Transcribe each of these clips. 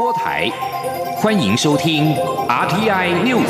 播台，欢迎收听 RTI News。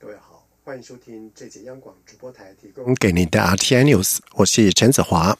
各位好，欢迎收听这节央广主播台提供给您的 RTI News，我是陈子华。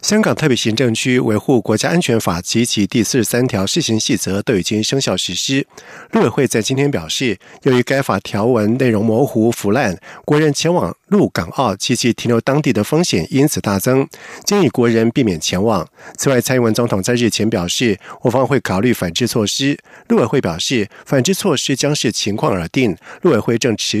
香港特别行政区维护国家安全法及其第四十三条施行细则都已经生效实施。陆委会在今天表示，由于该法条文内容模糊腐烂，国人前往陆港澳及其停留当地的风险因此大增，建议国人避免前往。此外，蔡英文总统在日前表示，我方会考虑反制措施。陆委会表示，反制措施将视情况而定。陆委会正持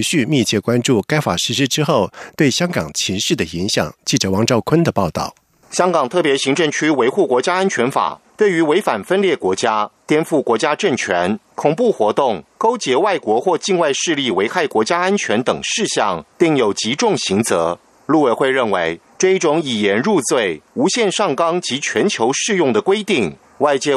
续密切关注该法实施之后对香港情势的影响。记者王兆坤的报道。香港特别行政区维护国家安全法对于违反分裂国家、颠覆国家政权、恐怖活动、勾结外国或境外势力危害国家安全等事项，定有极重刑责。陆委会认为，这一种以言入罪、无限上纲及全球适用的规定，外界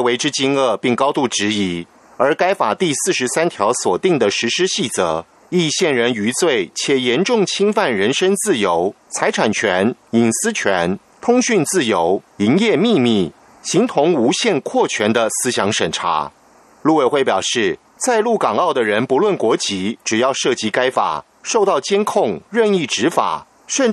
为之惊愕，并高度质疑。而该法第四十三条所定的实施细则，亦陷人于罪，且严重侵犯人身自由、财产权、隐私权。通讯自由、营业秘密，形同无限扩权的思想审查。陆委会表示，在陆港澳的人，不论国籍，只要涉及该法，受到监控、任意执法，甚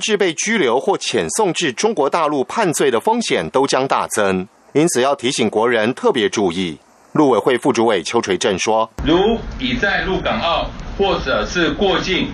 至被拘留或遣送至中国大陆判罪的风险都将大增。因此，要提醒国人特别注意。陆委会副主委邱垂正说：“如已在陆港澳或者是过境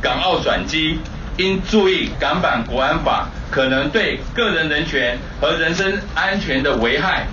港澳转机。”应注意港版国安法可能对个人人权和人身安全的危害。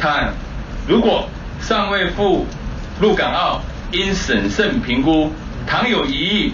但如果尚未赴陆港澳，应审慎评估，倘有疑义，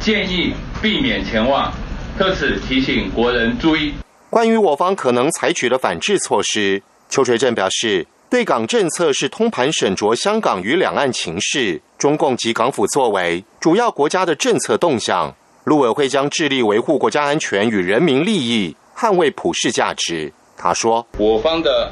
建议避免前往。特此提醒国人注意。关于我方可能采取的反制措施，邱垂正表示，对港政策是通盘审酌香港与两岸情势、中共及港府作为、主要国家的政策动向。陆委会将致力维护国家安全与人民利益，捍卫普世价值。他说：“我方的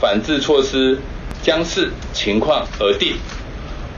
反制措施将视情况而定，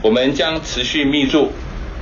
我们将持续密注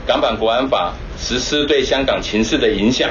港版国安法实施对香港情势的影响。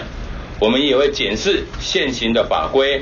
我们也会检视现行的法规，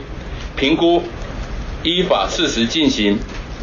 评估依法适时进行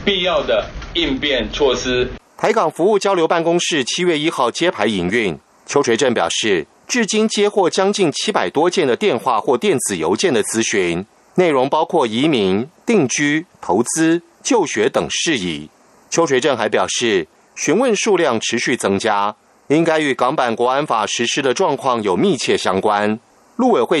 必要的应变措施。”台港服务交流办公室七月一号揭牌营运。邱垂正表示。至今接获将近七百多件的电话或电子邮件的咨询，内容包括移民、定居、投资、就学等事宜。邱垂正还表示，询问数量持续增加，应该与港版国安法实施的状况有密切相关。陆委会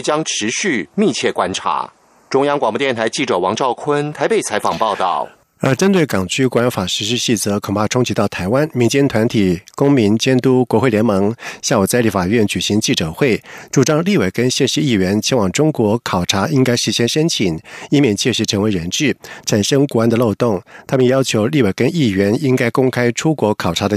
将持续密切观察。中央广播电台记者王兆坤台北采访报道。而针对港区国安法实施细则，恐怕冲击到台湾民间团体公民监督国会联盟下午在立法院举行记者会，主张立委跟县市议员前往中国考察应该事先申请，以免届时成为人质，产生国安的漏洞。他们要求立委跟议员应该公开出国考察的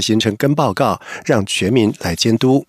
行程跟报告，让全民来监督。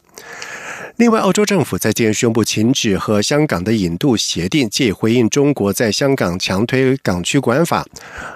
另外，澳洲政府在今天宣布停止和香港的引渡协定，借回应中国在香港强推港区国安法。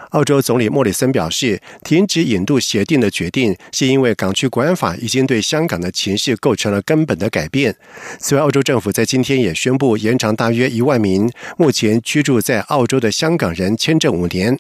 澳洲总理莫里森表示，停止引渡协定的决定是因为港区国安法已经对香港的情势构成了根本的改变。此外，澳洲政府在今天也宣布延长大约一万名目前居住在澳洲的香港人签证五年。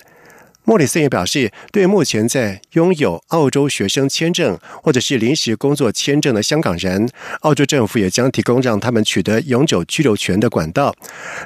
莫里森也表示，对目前在拥有澳洲学生签证或者是临时工作签证的香港人，澳洲政府也将提供让他们取得永久居留权的管道。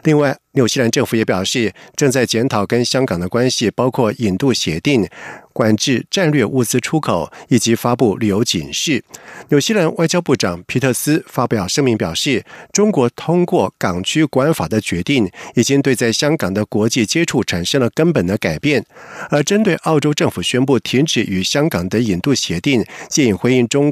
另外，纽西兰政府也表示，正在检讨跟香港的关系，包括引渡协定、管制战略物资出口以及发布旅游警示。纽西兰外交部长皮特斯发表声明表示，中国通过港区国安法的决定，已经对在香港的国际接触产生了根本的改变。而针对澳洲政府宣布停止与香港的引渡协定，借以回应中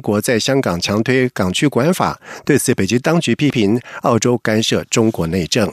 国在香港强推港区国安法，对此北京当局批评澳洲干涉中国内政。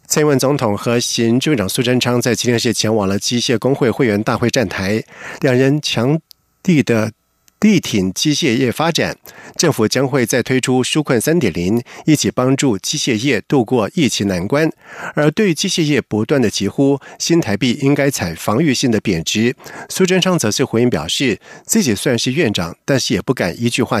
蔡英文总统和行政院长苏贞昌在今天是前往了机械工会会员大会站台，两人强地的力挺机械业发展，政府将会再推出纾困三点零，一起帮助机械业度过疫情难关。而对机械业不断的疾呼新台币应该采防御性的贬值，苏贞昌则是回应表示，自己算是院长，但是也不敢一句话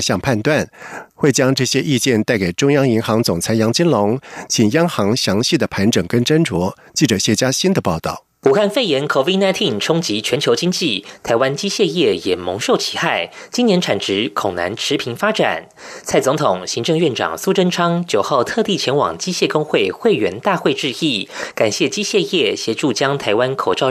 下判断，会将这些意见带给中央银行总裁杨金龙，请央行详细的盘整跟斟酌。记者谢佳欣的报道。武汉肺炎 （COVID-19） 冲击全球经济，台湾机械业也蒙受其害，今年产值恐难持平发展。蔡总统、行政院长苏贞昌九号特地前往机械工会会员大会致意，感谢机械业协助将台湾口罩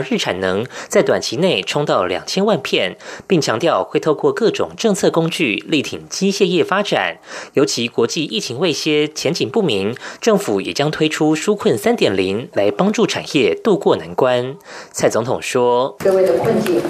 日产能在短期内冲到两千万片，并强调会透过各种政策工具力挺机械业发展。尤其国际疫情未歇，前景不明，政府也将推出纾困三点零来帮助产业渡过难关。蔡总统说：“各位的困境，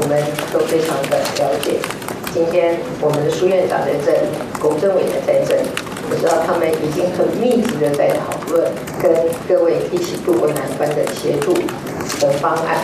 我们都非常的了解。今天我们的书院长在这里，龚政委也在这里，我知道他们已经很密集的在讨论，跟各位一起渡过难关的协助的方案。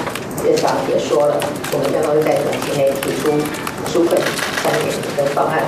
院长也说了，我们将会在短期内提出纾困三点的方案。”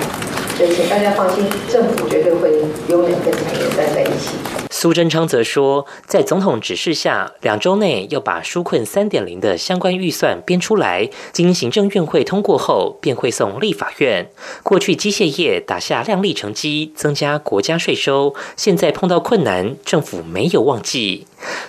所以，请大家放心，政府绝对会永远跟产业站在一起。苏贞昌则说，在总统指示下，两周内要把纾困三点零的相关预算编出来，经行政院会通过后，便会送立法院。过去机械业打下亮丽成绩，增加国家税收，现在碰到困难，政府没有忘记。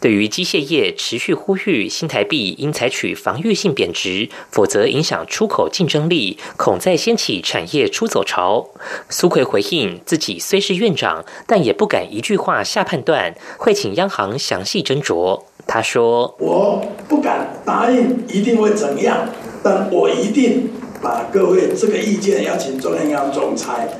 对于机械业持续呼吁新台币应采取防御性贬值，否则影响出口竞争力，恐再掀起产业出走潮。苏奎回应，自己虽是院长，但也不敢一句话下判断，会请央行详细斟酌。他说：“我不敢答应一定会怎样，但我一定把各位这个意见要请中央总裁，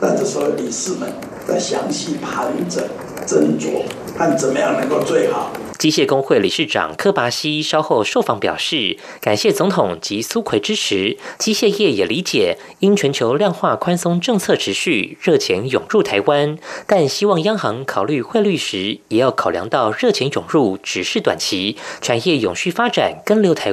但这时候理事们再详细盘整斟酌。”看怎么样能够最好。机械工会理事长柯拔西稍后受访表示，感谢总统及苏奎支持，机械业也理解，因全球量化宽松政策持续，热钱涌入台湾，但希望央行考虑汇率时，也要考量到热钱涌入只是短期，产业永续发展跟留台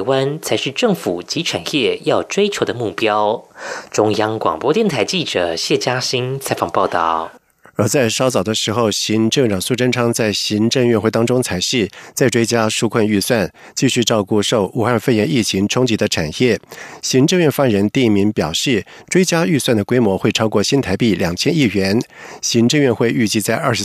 湾才是政府及产业要追求的目标。中央广播电台记者谢嘉欣采访报道。而在稍早的时候，行政长苏贞昌在行政院会当中才是在追加纾困预算，继续照顾受武汉肺炎疫情冲击的产业。行政院发言人丁一明表示，追加预算的规模会超过新台币两千亿元。行政院会预计在二十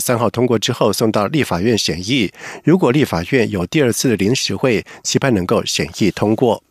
三号通过之后送到立法院审议，如果立法院有第二次的临时会，期盼能够审议通过。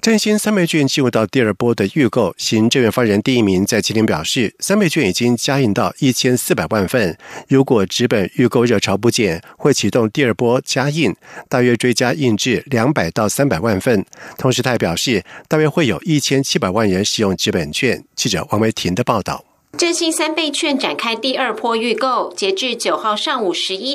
振兴三倍券进入到第二波的预购，行政院发言人第一名在今天表示，三倍券已经加印到一千四百万份，如果纸本预购热潮不减，会启动第二波加印，大约追加印至两百到三百万份。同时，他也表示，大约会有一千七百万人使用纸本券。记者王维婷的报道。振兴三倍券展开第二波预购，截至九号上午十一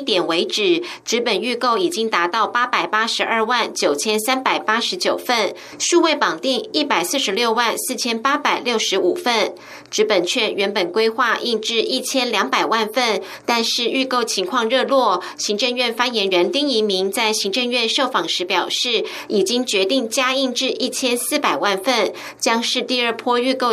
点为止，纸本预购已经达到八百八十二万九千三百八十九份，数位绑定一百四十六万四千八百六十五份。纸本券原本规划印制一千两百万份，但是预购情况热络。行政院发言人丁仪明在行政院受访时表示，已经决定加印至一千四百万份，将是第二波预购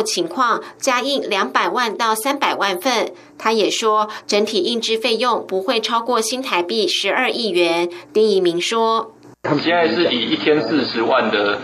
情况加印两百万。到三百万份，他也说整体印制费用不会超过新台币十二亿元。丁仪明说：“现在是以一天四十万的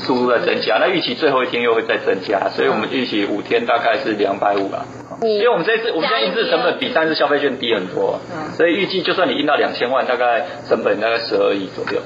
速度在增加，那预期最后一天又会再增加，所以我们预期五天大概是两百五吧。因为我们这次我们现在印制成本比上次消费券低很多，所以预计就算你印到两千万，大概成本大概十二亿左右。”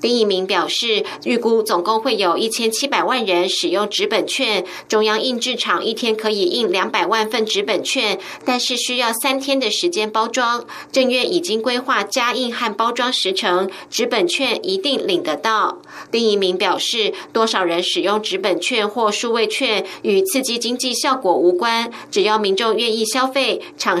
丁一鸣表示，预估总共会有一千七百万人使用纸本券。中央印制厂一天可以印两百万份纸本券，但是需要三天的时间包装。正院已经规划加印和包装时程，纸本券一定领得到。丁一鸣表示，多少人使用纸本券或数位券与刺激经济效果无关，只要民众愿意消费，厂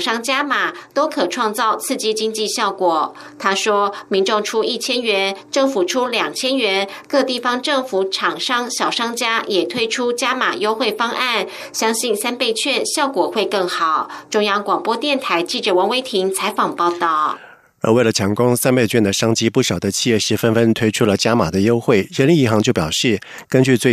商加码都可创造刺激经济效果。他说，民众出一千元，政府。出两千元，各地方政府、厂商、小商家也推出加码优惠方案，相信三倍券效果会更好。中央广播电台记者王威婷采访报道。而为了抢攻三倍券的商机，不少的企业是纷纷推出了加码的优惠。人力银行就表示，根据最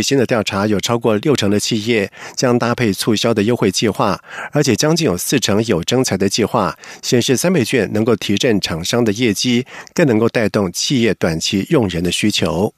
新的调查，有超过六成的企业将搭配促销的优惠计划，而且将近有四成有征才的计划，显示三倍券能够提振厂商的业绩，更能够带动企业短期用人的需求。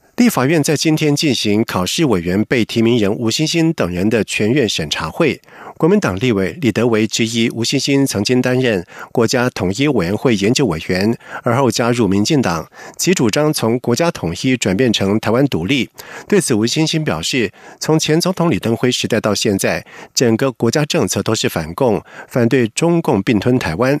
立法院在今天进行考试委员被提名人吴欣欣等人的全院审查会。国民党立委李德维质疑吴欣欣曾经担任国家统一委员会研究委员，而后加入民进党，其主张从国家统一转变成台湾独立。对此，吴欣欣表示，从前总统李登辉时代到现在，整个国家政策都是反共，反对中共并吞台湾。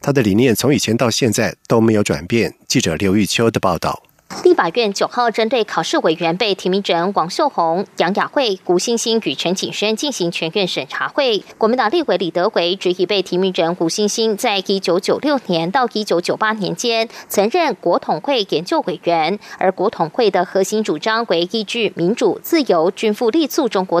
他的理念从以前到现在都没有转变。记者刘玉秋的报道。立法院九号针对考试委员被提名人王秀红、杨雅慧、吴欣欣与陈景生进行全院审查会。国民党立委李德维质疑被提名人吴欣欣在一九九六年到一九九八年间曾任国统会研究委员，而国统会的核心主张为依据民主、自由、均富、力促中国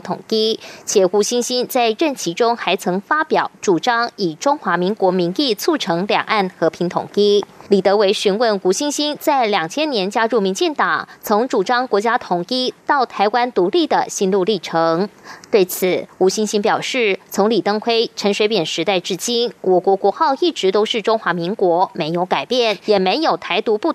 统一。且胡欣欣在任期中还曾发表主张以中华民国名义促成两岸和平统一。李德维询问吴欣欣在两千年加入民进党，从主张国家统一到台湾独立的心路历程。对此，吴欣欣表示，从李登辉、陈水扁时代至今，我国国号一直都是中华民国，没有改变，也没有台独不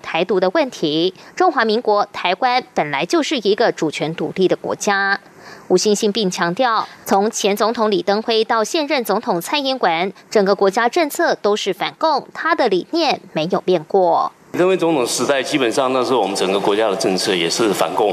台独的问题。中华民国台湾本来就是一个主权独立的国家。吴欣欣并强调，从前总统李登辉到现任总统蔡英文，整个国家政策都是反共，他的理念没有变过。认为总统时代，基本上那是我们整个国家的政策也是反共，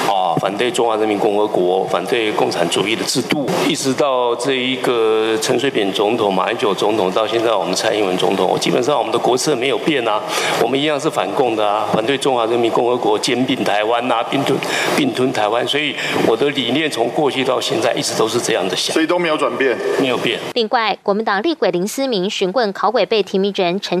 好，反对中华人民共和国，反对共产主义的制度。一直到这一个陈水扁总统、马英九总统，到现在我们蔡英文总统，基本上我们的国策没有变啊，我们一样是反共的啊，反对中华人民共和国兼并台湾呐，并吞并吞台湾。所以我的理念从过去到现在一直都是这样的想，所以都没有转变，没有变。另外，国民党立委林思明询问考委被提名人陈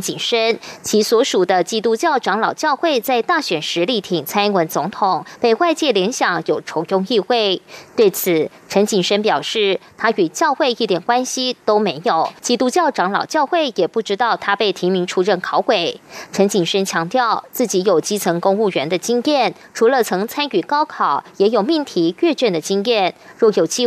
景生，其所属的。基督教长老教会在大选时力挺蔡英文总统，被外界联想有仇中意味。对此，陈景生表示，他与教会一点关系都没有，基督教长老教会也不知道他被提名出任考委。陈景生强调，自己有基层公务员的经验，除了曾参与高考，也有命题阅卷的经验。若有机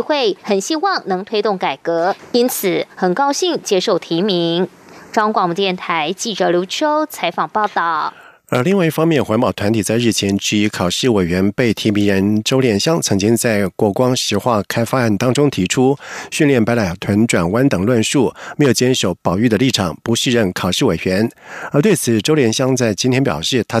会，很希望能推动改革，因此很高兴接受提名。中广播电台记者刘秋采访报道。而另外一方面，环保团体在日前质疑考试委员被提名人周连香曾经在国光石化开发案当中提出训练白奶豚转弯等论述，没有坚守保育的立场，不适任考试委员。而对此，周连香在今天表示，他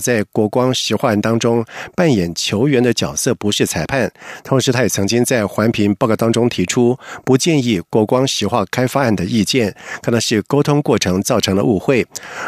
在国光石化案当中扮演球员的角色，不是裁判。同时，他也曾经在环评报告当中提出不建议国光石化开发案的意见，可能是沟通过程造成了误会。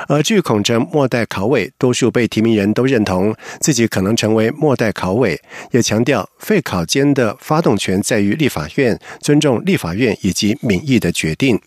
而据孔哲末代考委，多数。被提名人都认同自己可能成为末代考委，也强调废考监的发动权在于立法院，尊重立法院以及民意的决定。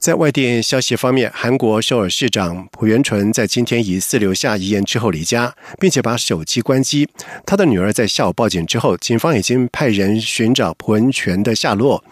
在外电消息方面，韩国首尔市长朴元淳在今天疑似留下遗言之后离家，并且把手机关机。他的女儿在下午报警之后，警方已经派人寻找朴元淳的下落。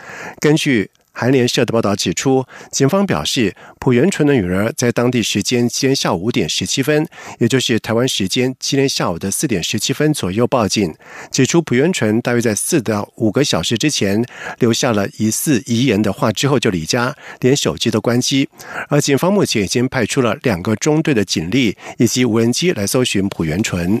根据韩联社的报道指出，警方表示，朴元淳的女儿在当地时间今天下午五点十七分，也就是台湾时间今天下午的四点十七分左右报警，指出朴元淳大约在四到五个小时之前留下了疑似遗言的话之后就离家，连手机都关机。而警方目前已经派出了两个中队的警力以及无人机来搜寻朴元淳。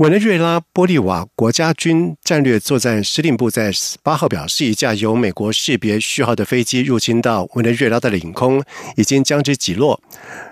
委内瑞拉玻利瓦国家军战略作战司令部在八号表示，一架由美国识别序号的飞机入侵到委内瑞拉的领空，已经将之击落。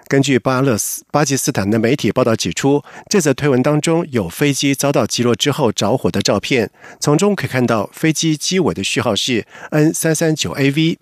根据巴勒斯巴基斯坦的媒体报道指出，这则推文当中有飞机遭到击落之后着火的照片，从中可以看到飞机机尾的序号是 N 三三九 AV，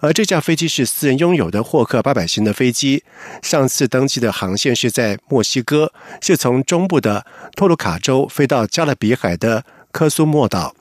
而这架飞机是私人拥有的霍克八百型的飞机，上次登机的航线是在墨西哥，是从中部的托鲁卡州飞到加勒比海的科苏莫岛。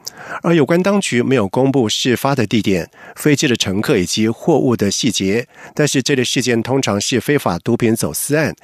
而有关当局没有公布事发的地点、飞机的乘客以及货物的细节。但是这类事件通常是非法毒品走私案。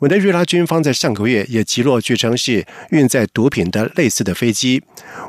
委内瑞拉军方在上个月也击落据称是运载毒品的类似的飞机。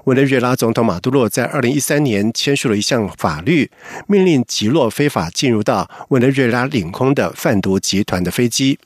委内瑞拉总统马杜洛在二零一三年签署了一项法律，命令击落非法进入到委内瑞拉领空的贩毒集团的飞机。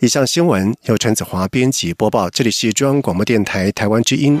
以上新闻由陈子华编辑播报，这里是中央广播电台台湾之音。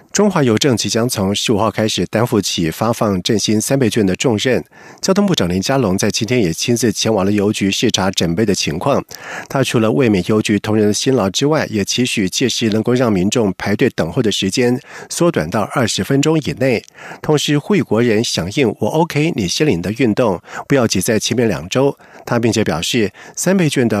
中华邮政即将从十五号开始担负起发放振兴三倍券的重任。交通部长林佳龙在今天也亲自前往了邮局视察准备的情况。他除了为免邮局同仁的辛劳之外，也期许届时能够让民众排队等候的时间缩短到二十分钟以内。同时，呼吁国人响应“我 OK，你先领”的运动，不要挤在前面两周。他并且表示，三倍券的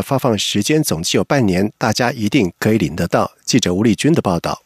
发放时间总计有半年，大家一定可以领得到。记者吴丽君的报道。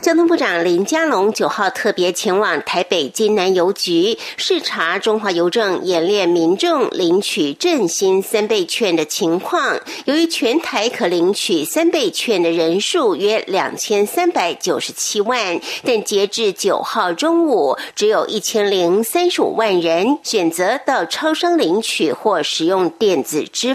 交通部长林佳龙九号特别前往台北金南邮局视察中华邮政演练民众领取振兴三倍券的情况。由于全台可领取三倍券的人数约两千三百九十七万，但截至九号中午，只有一千零三十五万人选择到超商领取或使用电子支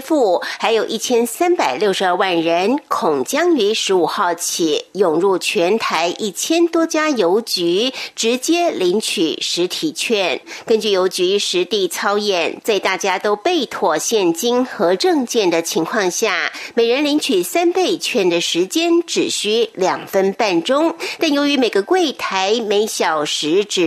付，还有一千三百六十二万人恐将于十五号起涌入全。全台一千多家邮局直接领取实体券。根据邮局实地操演，在大家都备妥现金和证件的情况下，每人领取三倍券的时间只需两分半钟。但由于每个柜台每小时只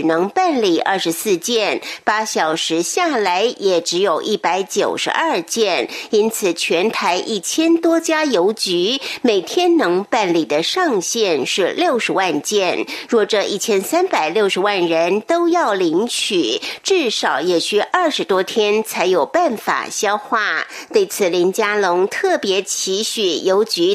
能办理二十四件，八小时下来也只有一百九十二件，因此全台一千多家邮局每天能办理的上限是。六十万件，若这一千三百六十万人都要领取，至少也需二十多天才有办法消化。对此，林佳龙特别期许邮局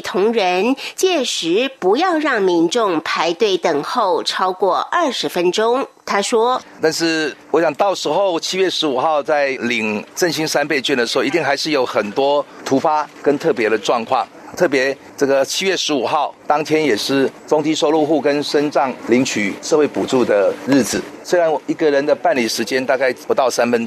同仁，届时不要让民众排队等候超过二十分钟。他说：“但是我想到时候七月十五号在领振兴三倍券的时候，一定还是有很多突发跟特别的状况，特别。”这个七月十五号当天也是中低收入户跟身障领取社会补助的日子。虽然我一个人的办理时间大概不到三分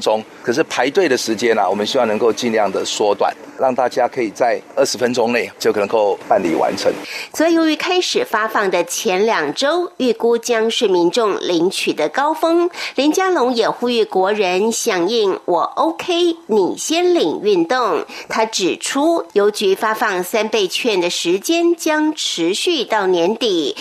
钟，可是排队的时间呢，我们希望能够尽量的缩短，让大家可以在二十分钟内就可能够办理完成。所以，由于开始发放的前两周，预估将是民众领取的高峰。林佳龙也呼吁国人响应“我 OK，你先领”运动。他指出，邮局发放三倍券的。时间将持续到年底，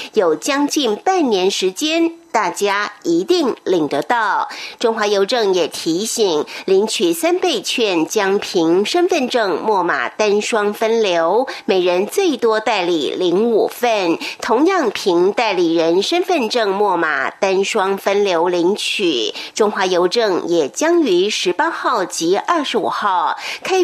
有将近半年时间。大家一定领得到。中华邮政也提醒，领取三倍券将凭身份证末码单双分流，每人最多代理领五份。同样凭代理人身份证末码单双分流领取。中华邮政也将于十八号及二十五号开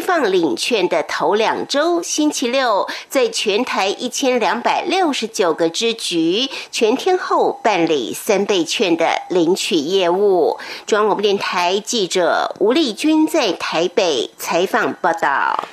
放领券的头两周，星期六在全台一千两百六十九个支局全天候办理三。备券的领取业务，中央广播电台记者吴丽君在台北采访报道。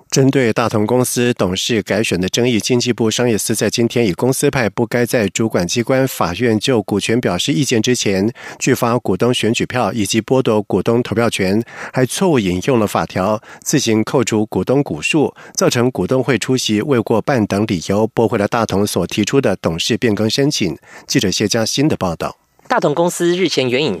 针对大同公司董事改选的争议，经济部商业司在今天以公司派不该在主管机关法院就股权表示意见之前拒发股东选举票，以及剥夺股东投票权，还错误引用了法条，自行扣除股东股数，造成股东会出席未过半等理由，驳回了大同所提出的董事变更申请。记者谢佳欣的报道。大同公司日前援引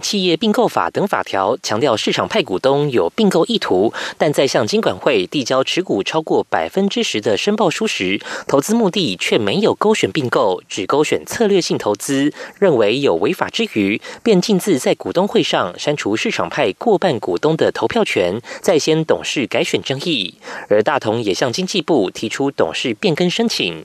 企业并购法等法条，强调市场派股东有并购意图，但在向金管会递交持股超过百分之十的申报书时，投资目的却没有勾选并购，只勾选策略性投资，认为有违法之余，便径自在股东会上删除市场派过半股东的投票权，再掀董事改选争议。而大同也向经济部提出董事变更申请，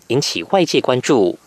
引起外界关注。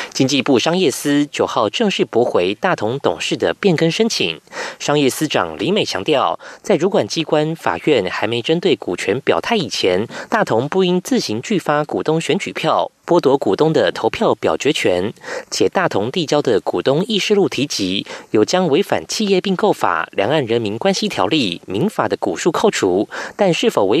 经济部商业司九号正式驳回大同。董事的变更申请，商业司长李美强调，在主管机关法院还没针对股权表态以前，大同不应自行拒发股东选举票。剥夺股东的投票表决权，且大同递交的股东议事录提及有将违反企业并购法、两岸人民关系条例、民法的股数扣除，但是否违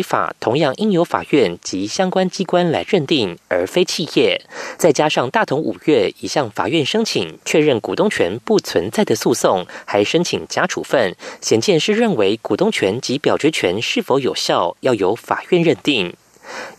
法，同样应由法院及相关机关来认定，而非企业。再加上大同五月已向法院申请确认股东权不存在的诉讼，还申请假处分，显见是认为股东权及表决权是否有效，要由法院认定。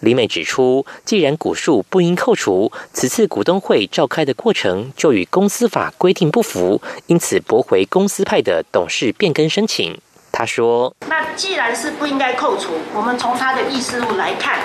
李美指出，既然股数不应扣除，此次股东会召开的过程就与公司法规定不符，因此驳回公司派的董事变更申请。他说：“那既然是不应该扣除，我们从他的意思路来看，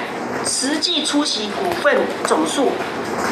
实际出席股份总数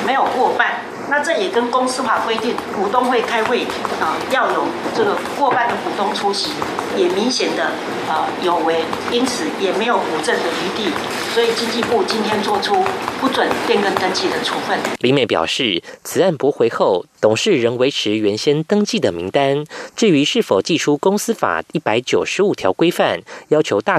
没有过半。”那这也跟公司法规定，股东会开会啊要有这个过半的股东出席，也明显的啊有违，因此也没有补正的余地，所以经济部今天做出不准变更登记的处分。李美表示，此案驳回后。董事仍维持原先登记的名单。至于是否寄出公司法一百九十五条规范，要求大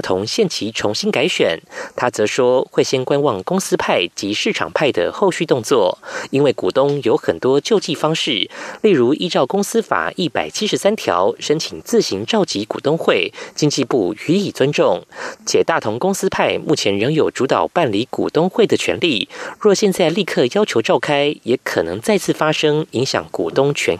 同限期重新改选，他则说会先观望公司派及市场派的后续动作，因为股东有很多救济方式，例如依照公司法一百七十三条申请自行召集股东会，经济部予以尊重。且大同公司派目前仍有主导办理股东会的权利，若现在立刻要求召开，也可能再次发生影响。股东权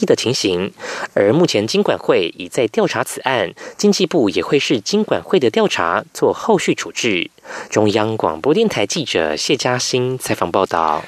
益的情形，而目前金管会已在调查此案，经济部也会视金管会的调查做后续处置。中央广播电台记者谢嘉欣采访报道。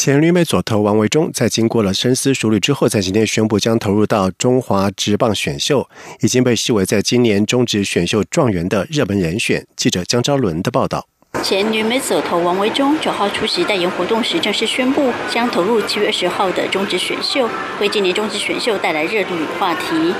前旅美左投王维忠在经过了深思熟虑之后，在今天宣布将投入到中华职棒选秀，已经被视为在今年中职选秀状元的热门人选。记者江昭伦的报道。前女美走投王维忠九号出席代言活动时，正式宣布将投入七月二十号的中职选秀，为今年中职选秀带来热度与话题。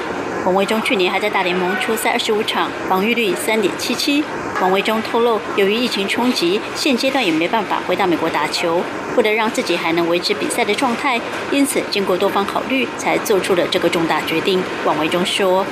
王维忠去年还在大联盟出赛二十五场，防御率三点七七。王维忠透露，由于疫情冲击，现阶段也没办法回到美国打球，为了让自己还能维持比赛的状态，因此经过多方考虑，才做出了这个重大决定。王维忠说：“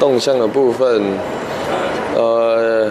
动向的部分，呃。”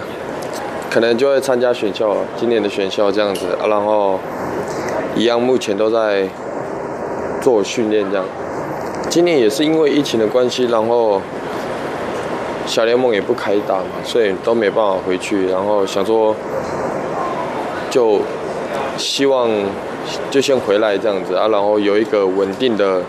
可能就会参加选秀，今年的选秀这样子啊，然后一样目前都在做训练这样。今年也是因为疫情的关系，然后小联盟也不开打嘛，所以都没办法回去。然后想说，就希望就先回来这样子啊，然后有一个稳定的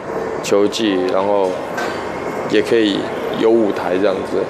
球技，然后也可以有舞台这样子。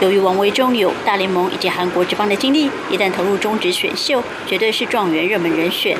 由于王维忠有大联盟以及韩国职棒的经历，一旦投入中职选秀，绝对是状元热门人选。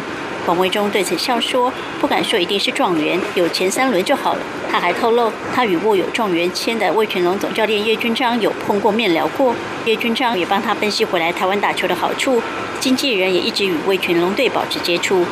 王维忠对此笑说：“不敢说一定是状元，有前三轮就好了。”他还透露，他与握有状元签的魏全龙总教练叶军章有碰过面聊过，叶军章也帮他分析回来台湾打球的好处，经纪人也一直与魏全龙队保持接触。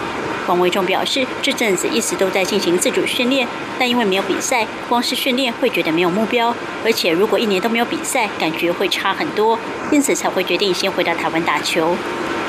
王维忠表示，这阵子一直都在进行自主训练，但因为没有比赛，光是训练会觉得没有目标，而且如果一年都没有比赛，感觉会差很多，因此才会决定先回到台湾打球。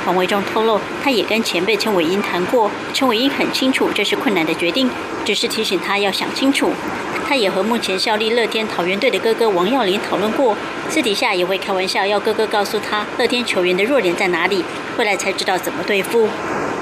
王维忠透露，他也跟前辈陈伟英谈过，陈伟英很清楚这是困难的决定，只是提醒他要想清楚。他也和目前效力乐天桃园队的哥哥王耀林讨论过，私底下也会开玩笑要哥哥告诉他乐天球员的弱点在哪里，未来才知道怎么对付。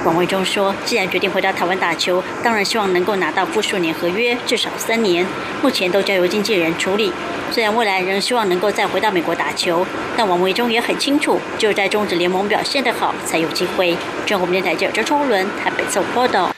王维忠说：“既然决定回到台湾打球，当然希望能够拿到复数年合约，至少三年。目前都交由经纪人处理。虽然未来仍希望能够再回到美国打球，但王维忠也很清楚，只有在中职联盟表现得好，才有机会。”中国电台记者周超伦台北做报道。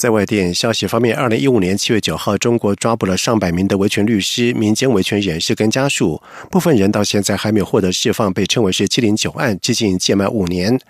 在外电消息方面，二零一五年七月九号，中国抓捕了上百名的维权律师、民间维权人士跟家属，部分人到现在还没有获得释放，被称为是“七零九案”，至今届满五年。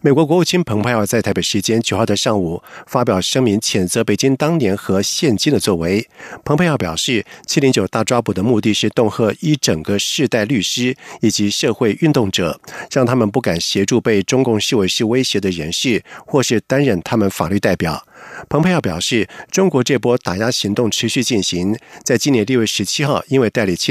美国国务卿蓬佩奥在台北时间九号的上午发表声明，谴责北京当年和现今的作为。蓬佩奥表示，“七零九大抓捕”的目的是恫吓一整个世代律师以及社会运动者，让他们不敢协助被中共视为是威胁的人士，或是担任他们法律代表。蓬佩奥表示，中国这波打压行动持续进行。在今年六月十七号，因为代理七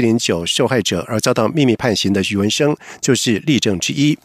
零九受害者而遭到秘密判刑的余文生就是例证之一。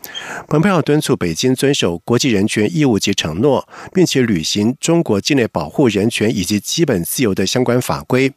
蓬佩奥敦促北京遵守国际人权义务及承诺，并且履行中国境内保护人权以及基本自由的相关法规。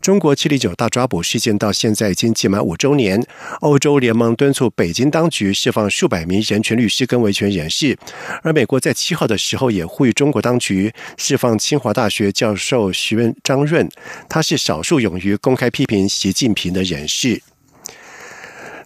中国七零九大抓捕事件到现在已经届满五周年，欧洲联盟敦促北京当局释放数百名人权律师跟维权人士，而美国在七号的时候也呼吁中国当局。释放清华大学教授徐润张润，他是少数勇于公开批评习近平的人士。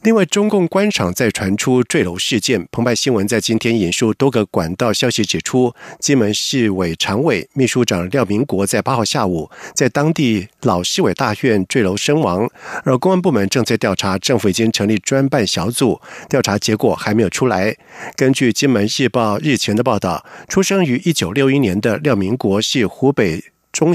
另外，中共官场再传出坠楼事件。澎湃新闻在今天引述多个管道消息指出，金门市委常委秘书长廖明国在八号下午在当地老市委大院坠楼身亡，而公安部门正在调查，政府已经成立专办小组，调查结果还没有出来。根据金门日报日前的报道，出生于一九六一年的廖明国是湖北。钟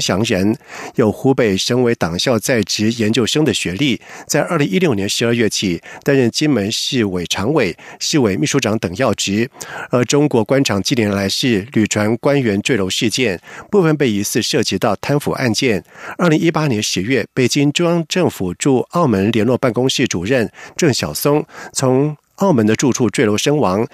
祥人有湖北省委党校在职研究生的学历，在二零一六年十二月起担任金门市委常委、市委秘书长等要职。而中国官场近年来是屡传官员坠楼事件，部分被疑似涉及到贪腐案件。二零一八年十月，北京中央政府驻澳门联络办公室主任郑晓松从。澳门的住处坠楼身亡，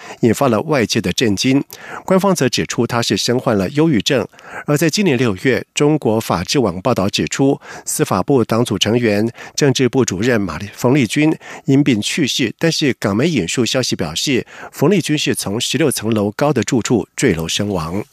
引发了外界的震惊。官方则指出他是身患了忧郁症。而在今年六月，中国法制网报道指出，司法部党组成员、政治部主任马丽冯丽君因病去世。但是港媒引述消息表示，冯丽君是从十六层楼高的住处坠楼身亡。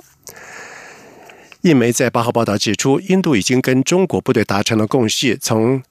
印媒在八号报道指出，印度已经跟中国部队达成了共识，从。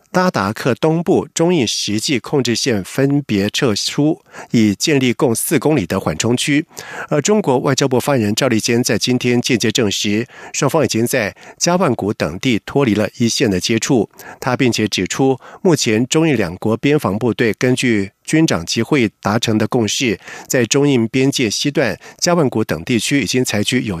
拉达克东部中印实际控制线分别撤出，以建立共四公里的缓冲区。而中国外交部发言人赵立坚在今天间接证实，双方已经在加万古等地脱离了一线的接触。他并且指出，目前中印两国边防部队根据。军长级会议达成的共识，在中印边界西段加万古等地区已经采取有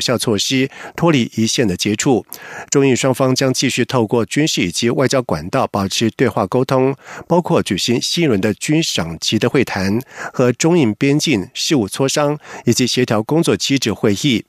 效措施，脱离一线的接触。中印双方将继续透过军事以及外交管道保持对话沟通，包括举行新一轮的军长级的会谈和中印边境事务磋商，以及协调工作机制会议。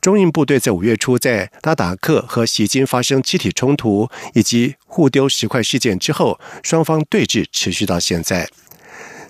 中印部队在五月初在拉达克和袭金发生机体冲突以及互丢石块事件之后，双方对峙持续到现在。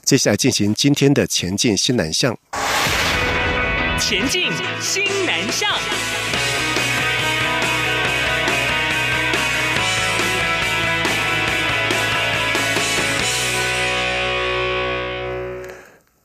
接下来进行今天的前进新南向。前进新南向。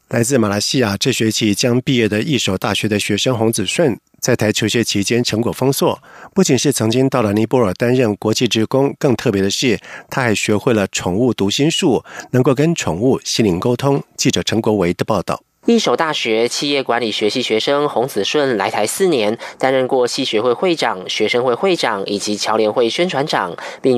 来自马来西亚这学期将毕业的一所大学的学生洪子顺。在台求学期间，成果丰硕。不仅是曾经到了尼泊尔担任国际职工，更特别的是，他还学会了宠物读心术，能够跟宠物心灵沟通。记者陈国维的报道。一手大学企业管理学系学生洪子顺来台四年，担任过系学会会长、学生会会长以及侨联会宣传长，并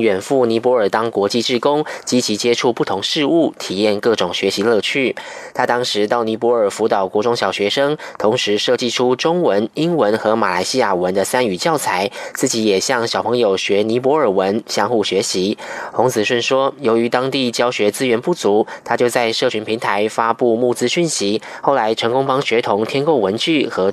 远赴尼泊尔当国际志工，积极接触不同事物，体验各种学习乐趣。他当时到尼泊尔辅导国中小学生，同时设计出中文、英文和马来西亚文的三语教材，自己也向小朋友学尼泊尔文，相互学习。洪子顺说，由于当地教学资源不足，他就在社群平台发布募资讯息。后来成功帮学童添购文具和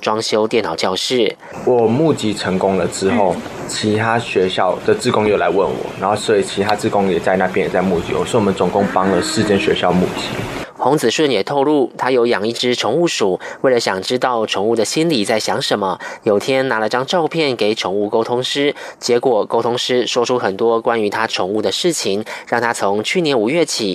装修电脑教室。我募集成功了之后，其他学校的职工又来问我，然后所以其他职工也在那边也在募集，所以我们总共帮了四间学校募集。洪子顺也透露，他有养一只宠物鼠，为了想知道宠物的心里在想什么，有天拿了张照片给宠物沟通师，结果沟通师说出很多关于他宠物的事情，让他从去年五月起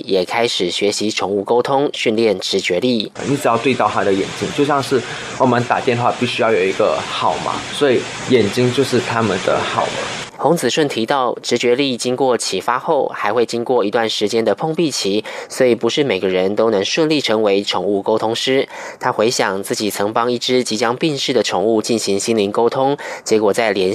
也开始学习宠物沟通，训练直觉力。你只要对到他的眼睛，就像是我们打电话必须要有一个号码，所以眼睛就是他们的号码。洪子顺提到，直觉力经过启发后，还会经过一段时间的碰壁期，所以不是每个人都能顺利成为宠物沟通师。他回想自己曾帮一只即将病逝的宠物进行心灵沟通，结果在连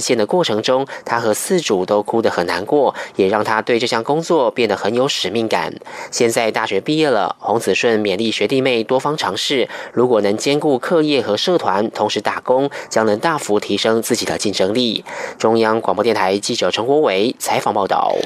线的过程中，他和饲主都哭得很难过，也让他对这项工作变得很有使命感。现在大学毕业了，洪子顺勉励学弟妹多方尝试，如果能兼顾课业和社团，同时打工，将能大幅提升自己的竞争力。中央广播电台。记者陈国伟采访报道。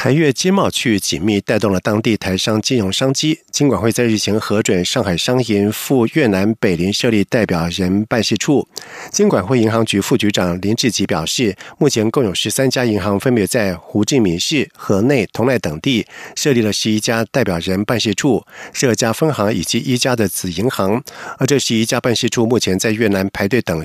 台越经贸区域紧密，带动了当地台商金融商机。金管会在日前核准上海商银赴越南北林设立代表人办事处。金管会银行局副局长林志吉表示，目前共有十三家银行分别在胡志明市、河内、同奈等地设立了十一家代表人办事处、十二家分行以及一家的子银行。而这十一家办事处目前在越南排队等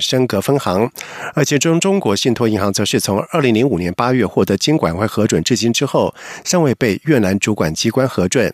升格分行。而其中，中国信托银行则是从二零零五年八月获得金管会核准至今之后。尚未被越南主管机关核准。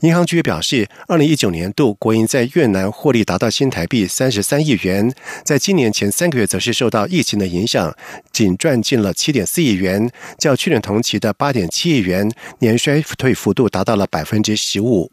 银行局表示，二零一九年度国营在越南获利达到新台币三十三亿元，在今年前三个月则是受到疫情的影响，仅赚进了七点四亿元，较去年同期的八点七亿元年衰退幅度达到了百分之十五。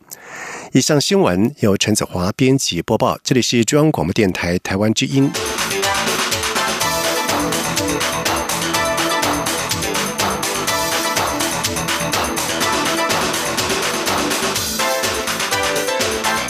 以上新闻由陈子华编辑播报，这里是中央广播电台台湾之音。